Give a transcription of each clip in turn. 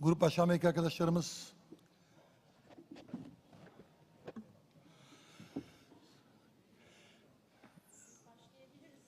Grup aşağı mevki arkadaşlarımız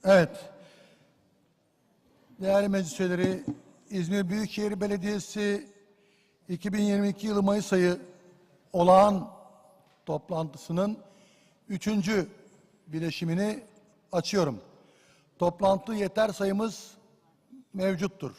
Evet. Değerli meclis üyeleri, İzmir Büyükşehir Belediyesi 2022 yılı Mayıs ayı olağan toplantısının üçüncü bileşimini açıyorum. Toplantı yeter sayımız mevcuttur.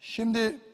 Şimdi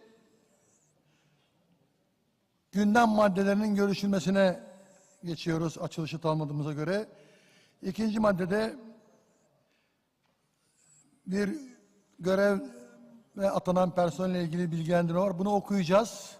gündem maddelerinin görüşülmesine geçiyoruz açılışı tanımadığımıza göre. İkinci maddede bir görev ve atanan personelle ilgili bilgilendirme var. Bunu okuyacağız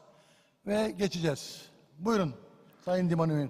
ve geçeceğiz. Buyurun Sayın Dimanuel.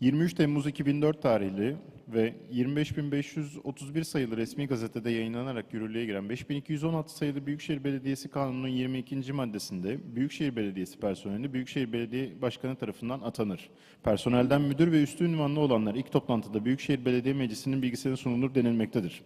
23 Temmuz 2004 tarihli ve 25.531 sayılı resmi gazetede yayınlanarak yürürlüğe giren 5216 sayılı Büyükşehir Belediyesi Kanunu'nun 22. maddesinde Büyükşehir Belediyesi personeli Büyükşehir Belediye Başkanı tarafından atanır. Personelden müdür ve üstü ünvanlı olanlar ilk toplantıda Büyükşehir Belediye Meclisi'nin bilgisine sunulur denilmektedir.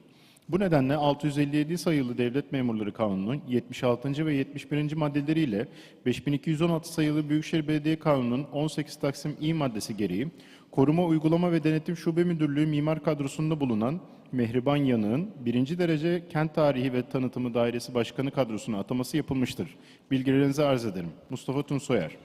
Bu nedenle 657 sayılı Devlet Memurları Kanunu'nun 76. ve 71. maddeleriyle 5216 sayılı Büyükşehir Belediye Kanunu'nun 18 Taksim İ maddesi gereği Koruma Uygulama ve Denetim Şube Müdürlüğü mimar kadrosunda bulunan Mehriban Yanık'ın birinci derece Kent Tarihi ve Tanıtımı Dairesi Başkanı kadrosuna ataması yapılmıştır. Bilgilerinizi arz ederim. Mustafa Tunsoyer.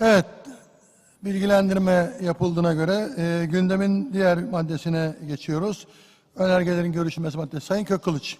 Evet, bilgilendirme yapıldığına göre e, gündemin diğer maddesine geçiyoruz. Önergelerin görüşülmesi maddesi. Sayın Kökkılıç,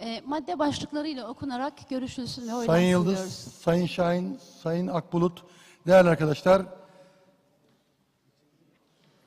E, madde başlıklarıyla okunarak görüşülsün ve Sayın Yıldız, diyoruz. Sayın Şahin, Sayın Akbulut, değerli arkadaşlar,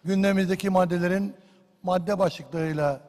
gündemimizdeki maddelerin madde başlıklarıyla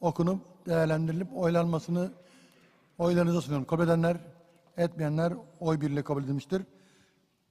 okunup değerlendirilip oylanmasını oylarınıza sunuyorum. Kabul edenler, etmeyenler oy birliğiyle kabul edilmiştir.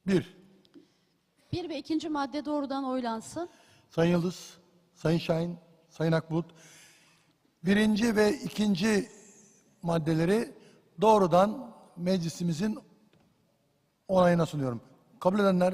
Bir, Bir ve ikinci madde doğrudan oylansın. Sayın Yıldız, Sayın Şahin, Sayın Akbulut. Birinci ve ikinci maddeleri doğrudan meclisimizin onayına sunuyorum. Kabul edenler,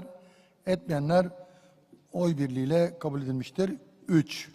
etmeyenler oy birliğiyle kabul edilmiştir. Üç,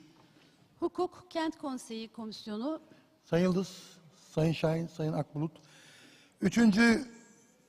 Hukuk Kent Konseyi Komisyonu Sayın Yıldız, Sayın Şahin, Sayın Akbulut. Üçüncü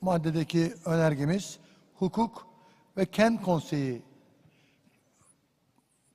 maddedeki önergemiz hukuk ve kent konseyi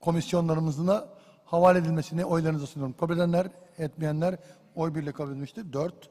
komisyonlarımızına havale edilmesini oylarınıza sunuyorum. Kabul edenler, etmeyenler oy birliğiyle kabul edilmiştir. Dört.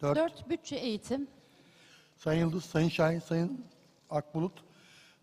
Dört. 4 bütçe eğitim, Sayın Yıldız, Sayın Şahin, Sayın Akbulut.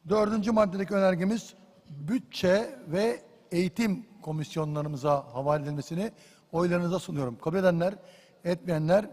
Dördüncü maddedeki önergemiz bütçe ve eğitim komisyonlarımıza havale edilmesini oylarınıza sunuyorum. Kabul edenler, etmeyenler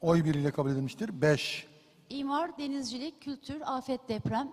oy birliğiyle kabul edilmiştir. Beş. imar, denizcilik, kültür, afet, deprem,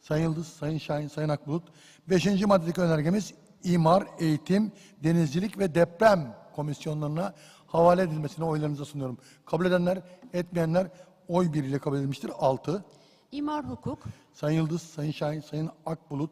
Sayın Yıldız, Sayın Şahin, Sayın Akbulut. Beşinci maddedeki önergemiz imar, eğitim, denizcilik ve deprem komisyonlarına havale edilmesini oylarınıza sunuyorum. Kabul edenler, etmeyenler oy birliğiyle kabul edilmiştir. Altı. İmar, hukuk, Sayın Yıldız, Sayın Şahin, Sayın Akbulut.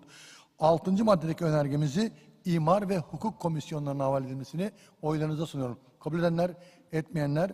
Altıncı maddedeki önergemizi imar ve hukuk komisyonlarına havale edilmesini oylarınıza sunuyorum. Kabul edenler, etmeyenler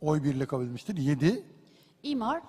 oy birliğiyle kabul edilmiştir. Yedi. imar,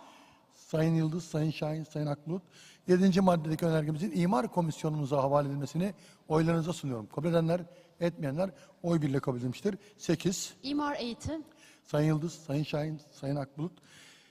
Sayın Yıldız, Sayın Şahin, Sayın Akbulut. Yedinci maddedeki önergemizin imar komisyonumuza havale edilmesini oylarınıza sunuyorum. Kabul edenler, etmeyenler oy birliğiyle kabul edilmiştir. Sekiz. imar, eğitim, Sayın Yıldız, Sayın Şahin, Sayın Akbulut.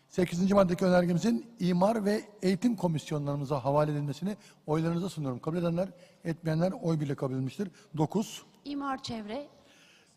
Sekizinci maddedeki önergemizin imar ve eğitim komisyonlarımıza havale edilmesini oylarınıza sunuyorum. Kabul edenler, etmeyenler oy birliğiyle kabul edilmiştir. Dokuz. imar, çevre,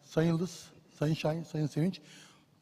Sayın Yıldız, Sayın Şahin, Sayın Sevinç.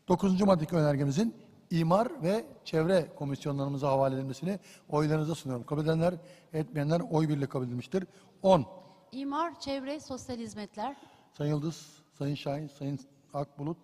Dokuzuncu maddedeki önergemizin imar ve çevre komisyonlarımıza havale edilmesini oylarınıza sunuyorum. Kabul edenler, etmeyenler oy birliğiyle kabul edilmiştir. On. imar, çevre, sosyal hizmetler, Sayın Yıldız, Sayın Şahin, Sayın Akbulut.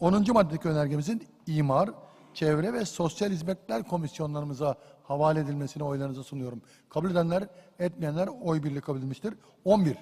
10. maddedeki önergemizin imar, çevre ve sosyal hizmetler komisyonlarımıza havale edilmesini oylarınıza sunuyorum. Kabul edenler, etmeyenler oy birliği kabul edilmiştir. 11.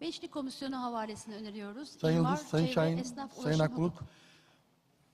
Beşli Komisyonu havalesini öneriyoruz. Sayın İmar, Yıldız, Sayın çevre, Şahin, esnaf, Sayın ulaşım, Akbulut. hukuk.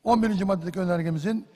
11. maddedeki önergemizin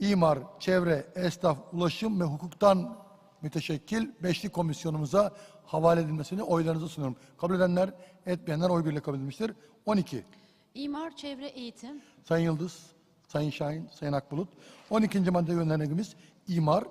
imar, çevre, esnaf, ulaşım ve hukuktan müteşekkil beşli komisyonumuza havale edilmesini oylarınıza sunuyorum. Kabul edenler, etmeyenler oy birliği kabul edilmiştir. 12. İmar, çevre, eğitim, Sayın Yıldız, Sayın Şahin, Sayın Akbulut. 12. madde önergemiz imar,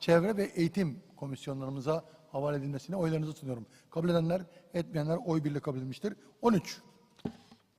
çevre ve eğitim komisyonlarımıza havale edilmesini oylarınıza sunuyorum. Kabul edenler, etmeyenler oy birliği kabul edilmiştir. 13.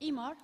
imar,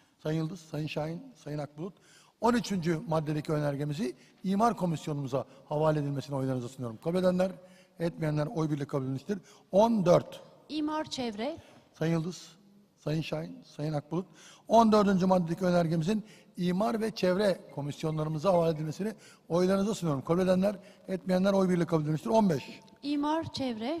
Sayın Yıldız, Sayın Şahin, Sayın Akbulut. 13. maddedeki önergemizi imar komisyonumuza havale edilmesini oylarınıza sunuyorum. Kabul edenler, etmeyenler oy birliği kabul edilmiştir. 14. İmar Çevre, Sayın Yıldız, Sayın Şahin, Sayın Akbulut. 14. maddedeki önergemizin imar ve çevre komisyonlarımıza havale edilmesini oylarınıza sunuyorum. Kabul edenler, etmeyenler oy birliği kabul edilmiştir. 15. İmar Çevre,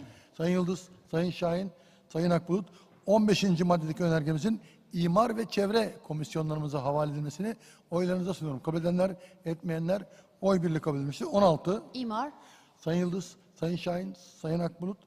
Sayın Yıldız, Sayın Şahin, Sayın Akbulut. 15. maddedeki önergemizin imar ve çevre komisyonlarımıza havale edilmesini oylarınıza sunuyorum. Kabul edenler, etmeyenler oy birliği kabul edilmiştir. 16. İmar, Sayın Yıldız, Sayın Şahin, Sayın Akbulut.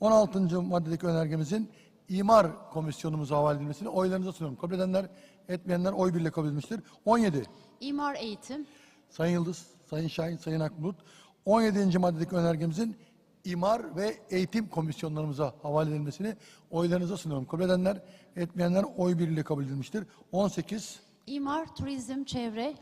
16. maddedeki önergemizin imar komisyonumuza havale edilmesini oylarınıza sunuyorum. Kabul edenler, etmeyenler oy birliği kabul edilmiştir. 17. İmar Eğitim, Sayın Yıldız, Sayın Şahin, Sayın Akbulut. 17. maddedeki önergemizin imar ve eğitim komisyonlarımıza havale edilmesini oylarınıza sunuyorum. Kabul edenler, etmeyenler oy birliği kabul edilmiştir. 18. İmar Turizm Çevre,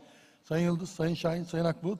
Sayın Yıldız, Sayın Şahin, Sayın Akbulut.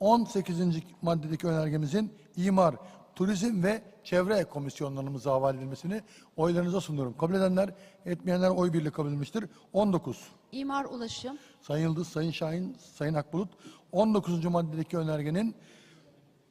18. maddedeki önergemizin imar, turizm ve çevre komisyonlarımıza havale edilmesini oylarınıza sunuyorum. Kabul edenler, etmeyenler oy birliği kabul edilmiştir. 19. İmar Ulaşım, Sayın Yıldız, Sayın Şahin, Sayın Akbulut. 19. maddedeki önergenin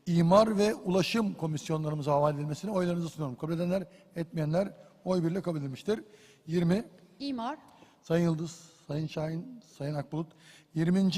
imar ve ulaşım komisyonlarımıza havale edilmesini oylarınıza sunuyorum. Kabul edenler, etmeyenler oy birliği kabul edilmiştir. 20. İmar, Sayın Yıldız, Sayın Şahin, Sayın Akbulut. 20.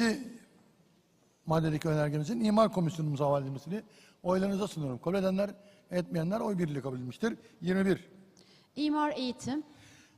maddedeki önergemizin imar komisyonumuza havale edilmesini oylarınıza sunuyorum. Kabul edenler, etmeyenler oy birliği kabul edilmiştir. 21. İmar Eğitim,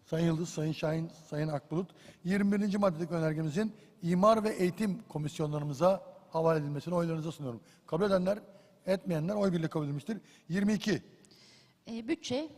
Sayın Yıldız, Sayın Şahin, Sayın Akbulut. 21. maddedeki önergemizin imar ve eğitim komisyonlarımıza havale edilmesini oylarınıza sunuyorum. Kabul edenler, etmeyenler oy birliği kabul edilmiştir. 22. e, Bütçe,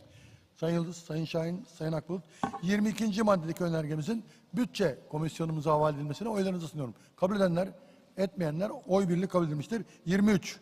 Sayın Yıldız, Sayın Şahin, Sayın Akbulut. 22. maddedeki önergemizin bütçe komisyonumuza havale edilmesini oylarınıza sunuyorum. Kabul edenler, etmeyenler oy birliği kabul edilmiştir. 23.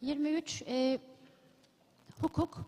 23 e, Hukuk,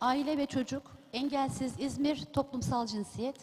Aile ve Çocuk, Engelsiz İzmir, Toplumsal Cinsiyet,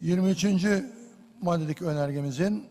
23. maddedeki önergemizin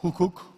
hukuk,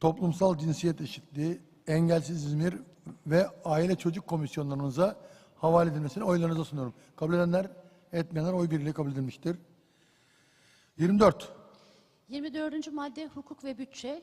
toplumsal cinsiyet eşitliği, engelsiz İzmir ve aile çocuk komisyonlarımıza havale edilmesini oylarınıza sunuyorum. Kabul edenler, etmeyenler oy birliği kabul edilmiştir. 24. 24. madde Hukuk ve Bütçe,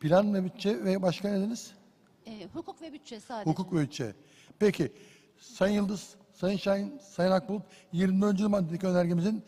Plan ve bütçe ve başka ne dediniz? e, Hukuk ve Bütçe sadece. Hukuk ve bütçe. Peki, Sayın Yıldız, Sayın Şahin, Sayın Akbulut 24. maddedeki önergemizin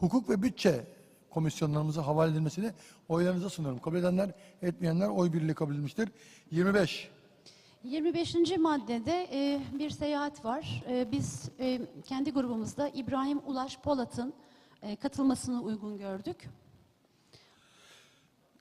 hukuk ve bütçe komisyonlarımıza havale edilmesini oylarınıza sunuyorum. Kabul edenler, etmeyenler oy birliği kabul edilmiştir. 25. 25. maddede e, bir seyahat var. E, biz e, kendi grubumuzda İbrahim Ulaş Polat'ın e, katılmasını uygun gördük.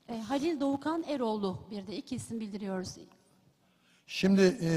E, Halil Doğukan Eroğlu bir de iki isim bildiriyoruz. Şimdi e,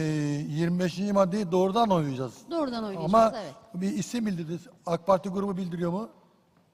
25. maddeyi doğrudan oylayacağız. Doğrudan oynayacağız. Ama evet. bir isim bildirdiniz. AK Parti grubu bildiriyor mu?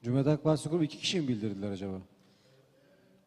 Cumhuriyet Halk Partisi grubu iki kişi mi bildirdiler acaba?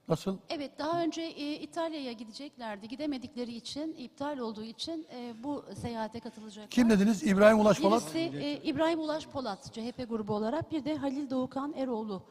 Nasıl? Evet, daha önce e, İtalya'ya gideceklerdi. Gidemedikleri için, iptal olduğu için e, bu seyahate katılacaklar. Kim dediniz? İbrahim Ulaş Polat. Birisi e, İbrahim Ulaş Polat, CHP grubu olarak. Bir de Halil Doğukan Eroğlu.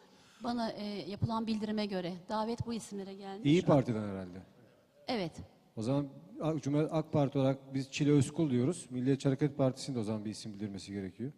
Bana e, yapılan bildirime göre davet bu isimlere gelmiş. İyi Parti'den herhalde. Evet. O zaman A- Cumhuriyet Halk Parti olarak biz Çile Özkul diyoruz. Milliyetçi Hareket Partisi'nin de o zaman bir isim bildirmesi gerekiyor.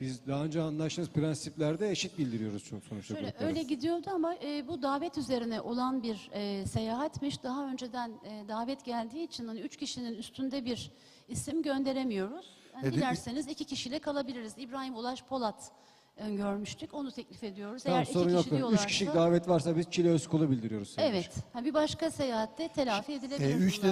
Biz daha önce anlaştığımız prensiplerde eşit bildiriyoruz çok sonuçta. Şöyle gruplara. öyle gidiyordu ama e, bu davet üzerine olan bir e, seyahatmiş. Daha önceden e, davet geldiği için hani üç kişinin üstünde bir isim gönderemiyoruz. Yani E, dilerseniz iki kişiyle kalabiliriz. İbrahim Ulaş Polat öngörmüştük. Onu teklif ediyoruz. Tamam, Eğer sorun iki yok. kişi Üç diyorlarsa. kişilik davet varsa biz Çile Özkul'u bildiriyoruz. Sayın Evet. Ha, bir başka seyahatte telafi edilebilir. E, üç bunlar.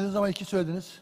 dediniz ama iki söylediniz.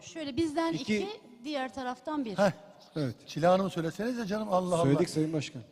Şöyle bizden iki, İki- diğer taraftan bir. Heh. Evet. Çile Hanım'ı söylesenize canım Allah Allah. Söyledik Sayın Başkan.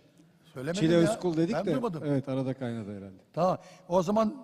Söylemedim Çile ya. Özkul dedik ben de. duymadım. Evet arada kaynadı herhalde. Tamam. O zaman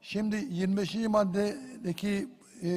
şimdi 25. maddedeki e,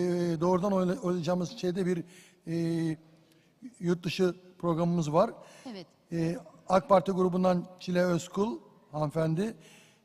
doğrudan oyla- oylayacağımız şeyde bir e, yurt dışı programımız var. Evet. E, AK Parti grubundan Çile Özkul hanımefendi,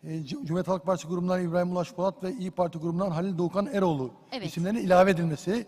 e, Cumhuriyet Halk Partisi grubundan İbrahim Ulaş Polat ve İyi Parti grubundan Halil Doğukan Eroğlu Evet. isimlerinin ilave edilmesi,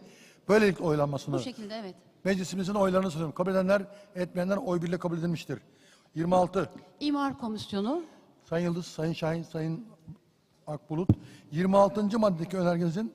böylelikle oylanmasını Bu şekilde evet. meclisimizin oylarını sunuyorum. Kabul edenler, etmeyenler oy birliği kabul edilmiştir. 26. İmar Komisyonu. Sayın Yıldız, Sayın Şahin, Sayın Akbulut. 26. maddedeki önergenizin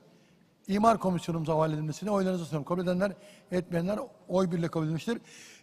İmar Komisyonumuza havale edilmesini oylarınıza sunuyorum. Kabul edenler, etmeyenler oy birle kabul edilmiştir.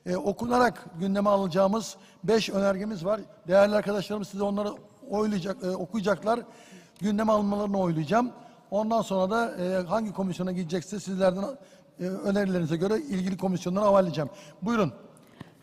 Ee, okunarak gündeme alacağımız beş önergemiz var. Değerli arkadaşlarım size onları oylayacak, e, okuyacaklar. Gündeme alınmalarını oylayacağım. Ondan sonra da e, hangi komisyona gidecekse sizlerden e, önerilerinize göre ilgili komisyonlara havale edeceğim. Buyurun.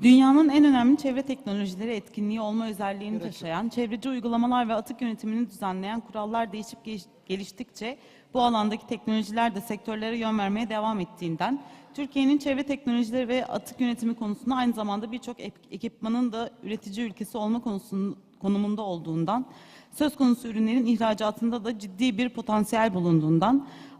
Dünyanın en önemli çevre teknolojileri etkinliği olma özelliğini taşıyan, çevreci uygulamalar ve atık yönetimini düzenleyen kurallar değişip geliş- geliştikçe bu alandaki teknolojiler de sektörlere yön vermeye devam ettiğinden, Türkiye'nin çevre teknolojileri ve atık yönetimi konusunda aynı zamanda birçok ek- ekipmanın da üretici ülkesi olma konusunun, konumunda olduğundan, söz konusu ürünlerin ihracatında da ciddi bir potansiyel bulunduğundan,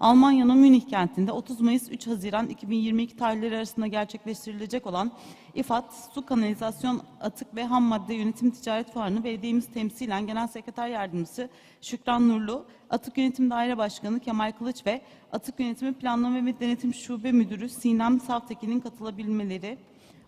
Almanya'nın Münih kentinde 30 Mayıs 3 Haziran 2022 tarihleri arasında gerçekleştirilecek olan İFAD, Su Kanalizasyon Atık ve Ham Madde Yönetim Ticaret Fuarı'nı belediyemiz temsilen Genel Sekreter Yardımcısı Şükran Nurlu, Atık Yönetim Daire Başkanı Kemal Kılıç ve Atık Yönetimi Planlama ve Denetim Şube Müdürü Sinem Savtekin'in katılabilmeleri,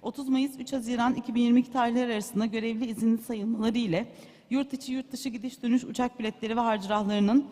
30 Mayıs 3 Haziran 2022 tarihleri arasında görevli izinli sayılmaları ile yurt içi yurt dışı gidiş dönüş uçak biletleri ve harcırahlarının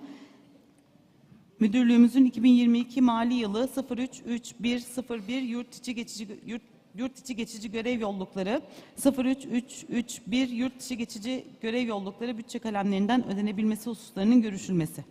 Müdürlüğümüzün 2022 mali yılı 033101 yurt içi geçici yurt, yurt içi geçici görev yollukları 03331 yurt içi geçici görev yollukları bütçe kalemlerinden ödenebilmesi hususlarının görüşülmesi.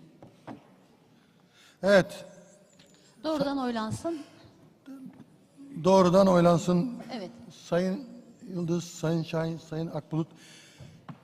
Evet, Doğrudan oylansın. doğrudan oylansın Evet. Sayın Yıldız, Sayın Şahin, Sayın Akbulut.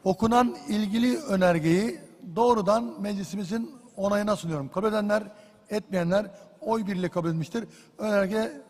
Okunan ilgili önergeyi doğrudan meclisimizin onayına sunuyorum. Kabul edenler, etmeyenler oy birliğiyle kabul edilmiştir. Önerge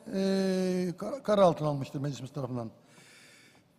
ka- karar altına almıştır meclisimiz tarafından.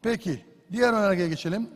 Peki, diğer önergeye geçelim.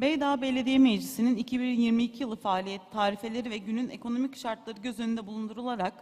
Beydağ Belediye Meclisi'nin 2022 yılı faaliyet tarifeleri ve günün ekonomik şartları göz önünde bulundurularak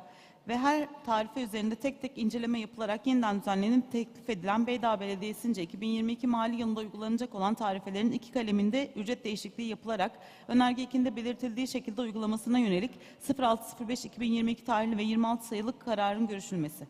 ve her tarife üzerinde tek tek inceleme yapılarak yeniden düzenlenip teklif edilen Beydağ Belediyesi'nce 2022 mali yılında uygulanacak olan tarifelerin iki kaleminde ücret değişikliği yapılarak önerge 2'de belirtildiği şekilde uygulamasına yönelik 06.05.2022 tarihli ve 26 sayılı kararın görüşülmesi.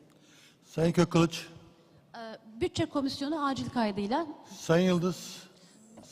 Sayın Kökkılıç, Ee, Bütçe Komisyonu acil kaydıyla. Sayın Yıldız,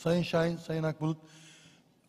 Sayın Şahin, Sayın Akbulut.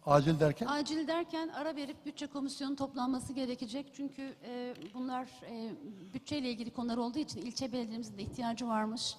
Acil derken? Acil derken ara verip bütçe komisyonu toplanması gerekecek. Çünkü e, bunlar e, bütçeyle ilgili konular olduğu için ilçe belediyemizin de ihtiyacı varmış.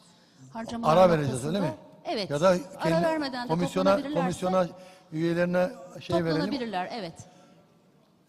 Harcamalar Ara vereceğiz öyle mi? Evet. Ya da ara kendi vermeden de komisyona, toplanabilirlerse komisyona üyelerine şey verelim. toplanabilirler. Evet.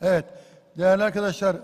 Evet, değerli arkadaşlar,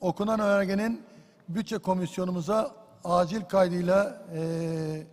okunan önergenin bütçe komisyonumuza acil kaydıyla eee,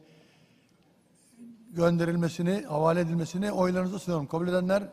gönderilmesini, havale edilmesini oylarınıza sunuyorum. Kabul edenler,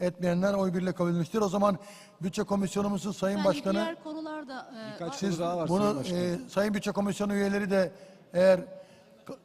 etmeyenler oy birle kabul edilmiştir. O zaman bütçe komisyonumuzun Sayın Yani Başkanı, diğer konularda e, Birkaç konu siz daha var Sayın bunu Başkanım. eee, Sayın Bütçe Komisyonu üyeleri de eğer kı-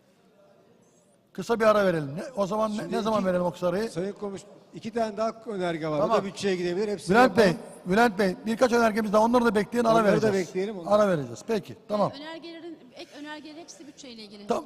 kısa bir ara verelim. Ne- o zaman ne, Şimdi ne zaman verelim o kısa arayı? Sayın Komuş, iki tane daha önerge var. Tamam. O da bütçeye gidebilir. Hepsini Bülent Bey, yapalım. Bülent Bey birkaç önergemiz daha onları da bekleyin ara Onları da vereceğiz. bekleyelim, ondan Ara vereceğiz. Peki tamam. önergelerin ek önergeler hepsi bütçeyle ilgili. Tam,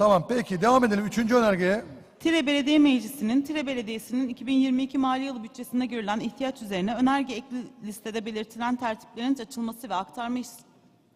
tamam peki devam edelim. Üçüncü önergeye. Tire Belediye Meclisi'nin Tire Belediyesi'nin 2022 mali yılı bütçesinde görülen ihtiyaç üzerine önerge ekli listede belirtilen tertiplerin açılması ve aktarma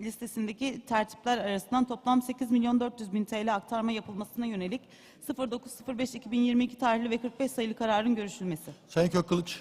listesindeki tertipler arasından toplam 8 milyon 400 bin TL aktarma yapılmasına yönelik 09.05.2022 tarihli ve 45 sayılı kararın görüşülmesi. Sayın Kökkılıç,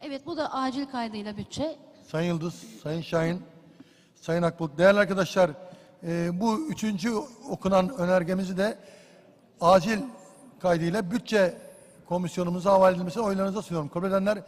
Evet bu da acil kaydıyla bütçe. Sayın Yıldız, Sayın Şahin, Sayın Akbulut. Değerli arkadaşlar e, bu üçüncü okunan önergemizi de acil kaydıyla bütçe komisyonumuza havale edilmesini oylarınıza sunuyorum. Kabul edenler,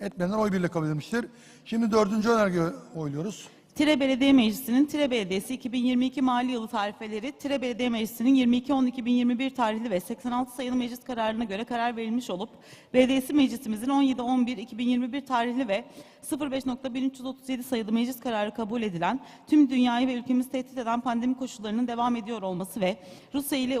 etmeyenler oy birle kabul edilmiştir. Şimdi dördüncü önergeyi oyluyoruz. Tire Belediye Meclisi'nin Tire Belediyesi 2022 mali yılı tarifeleri Tire Belediye Meclisi'nin 22.10.2021 tarihli ve 86 sayılı meclis kararına göre karar verilmiş olup Belediyesi Meclisimizin 17.11.2021 tarihli ve 05.1337 sayılı meclis kararı kabul edilen tüm dünyayı ve ülkemizi tehdit eden pandemi koşullarının devam ediyor olması ve Rusya ile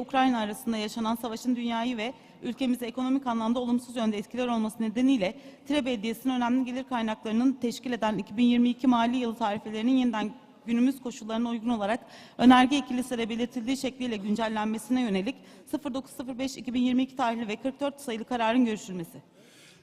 Ukrayna arasında yaşanan savaşın dünyayı ve ülkemizi ekonomik anlamda olumsuz yönde etkiler olması nedeniyle Tire Belediyesi'nin önemli gelir kaynaklarının teşkil eden 2022 mali yılı tarifelerinin yeniden günümüz koşullarına uygun olarak önerge ikili sıra belirtildiği şekliyle güncellenmesine yönelik 09.05.2022 tarihli ve 44 sayılı kararın görüşülmesi.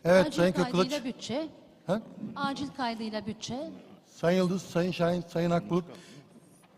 Evet acil Sayın Kökkılıç. kaydıyla bütçe. Ha? Acil kaydıyla bütçe. Sayın Yıldız, Sayın Şahin, Sayın Akbulut.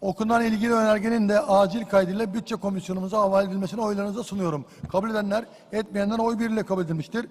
Okunan ilgili önergenin de acil kaydıyla bütçe komisyonumuza havale edilmesini oylarınıza sunuyorum. Kabul edenler, etmeyenler oy birliğiyle kabul edilmiştir.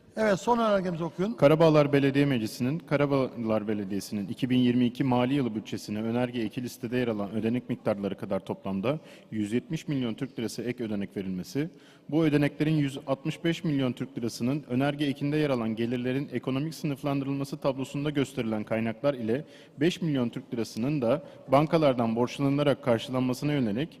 Evet son önergemizi okuyun. Karabağlar Belediye Meclisi'nin Karabağlar Belediyesi'nin 2022 mali yılı bütçesine önerge eki listede yer alan ödenek miktarları kadar toplamda 170 milyon Türk lirası ek ödenek verilmesi, bu ödeneklerin 165 milyon Türk lirasının önerge ekinde yer alan gelirlerin ekonomik sınıflandırılması tablosunda gösterilen kaynaklar ile 5 milyon Türk lirasının da bankalardan borçlanılarak karşılanmasına yönelik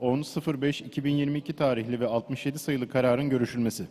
10.05.2022 tarihli ve 67 sayılı kararın görüşülmesi.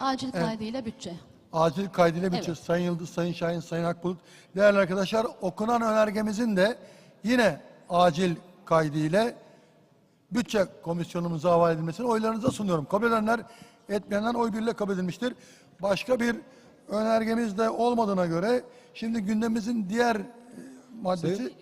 Acil kaydıyla bütçe. Acil kaydıyla bütçe. Evet. Sayın Yıldız, Sayın Şahin, Sayın Akbulut. Değerli arkadaşlar okunan önergemizin de yine acil kaydıyla bütçe komisyonumuza havale edilmesini oylarınıza sunuyorum. Kabul edenler, etmeyenler oy birliğiyle kabul edilmiştir. Başka bir önergemiz de olmadığına göre şimdi gündemimizin diğer e, maddesi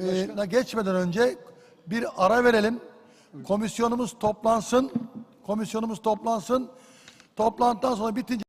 e, na geçmeden önce bir ara verelim. Komisyonumuz toplansın. Komisyonumuz toplansın. Toplantıdan sonra bitince